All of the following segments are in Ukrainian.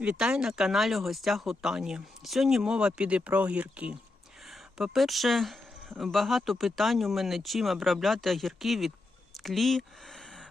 Вітаю на каналі гостях у Тані. Сьогодні мова піде про огірки. По-перше, багато питань у мене, чим обробляти огірки від тлі,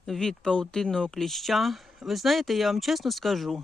від паутинного кліща. Ви знаєте, я вам чесно скажу,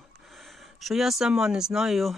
що я сама не знаю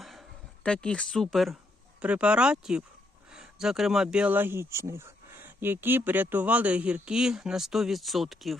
таких супер препаратів, зокрема біологічних, які б рятували огірки на 100%.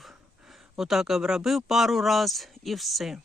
Отак обробив пару раз і все.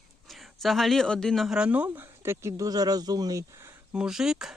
Взагалі, один агроном, такий дуже розумний мужик,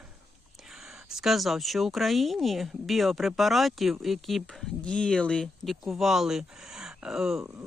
сказав, що в Україні біопрепаратів, які б діяли, лікували е,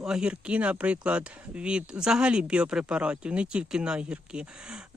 огірки, наприклад, від взагалі біопрепаратів, не тільки на огірки,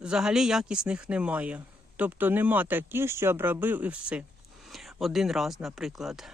взагалі якісних немає. Тобто нема таких, що обробив і все. Один раз, наприклад.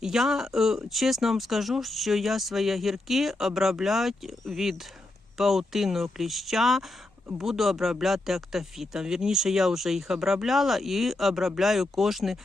Я е, чесно вам скажу, що я свої огірки обробляю від паутинного кліща, буду обробляти актофітом. Вірніше, я вже їх обробляла і обробляю кожні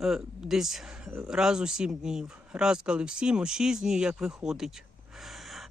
е, десь раз у 7 днів. Раз коли в 7 у 6 днів, як виходить.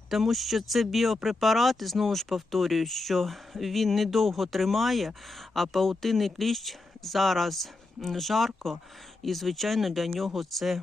Тому що це біопрепарат, знову ж повторюю, що він недовго тримає, а паутинний кліщ зараз жарко, і, звичайно, для нього це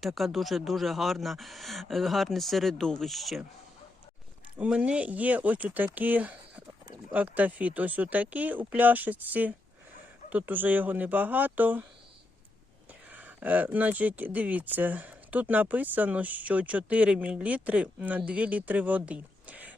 така дуже-дуже гарне середовище. У мене є ось такі актофіт, ось такі у пляшиці. Тут уже його небагато. Е, значить, дивіться, тут написано, що 4 мл на 2 літри води.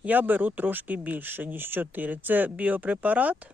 Я беру трошки більше, ніж 4. Це біопрепарат.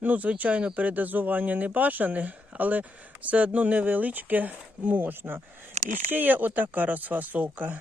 Ну, звичайно, передозування не бажане, але все одно невеличке можна. І ще є отака розфасовка.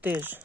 Теж.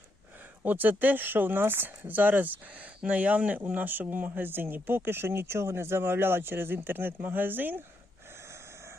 Оце те, що у нас зараз наявне у нашому магазині. Поки що нічого не замовляла через інтернет-магазин,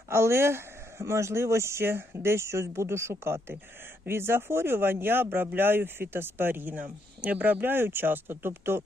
але, можливо, ще десь щось буду шукати. Від захворювань я обробляю фітоспоріном. Обробляю часто, тобто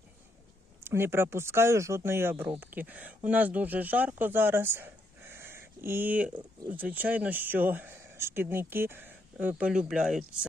не пропускаю жодної обробки. У нас дуже жарко зараз, і, звичайно, що шкідники е, полюбляють це.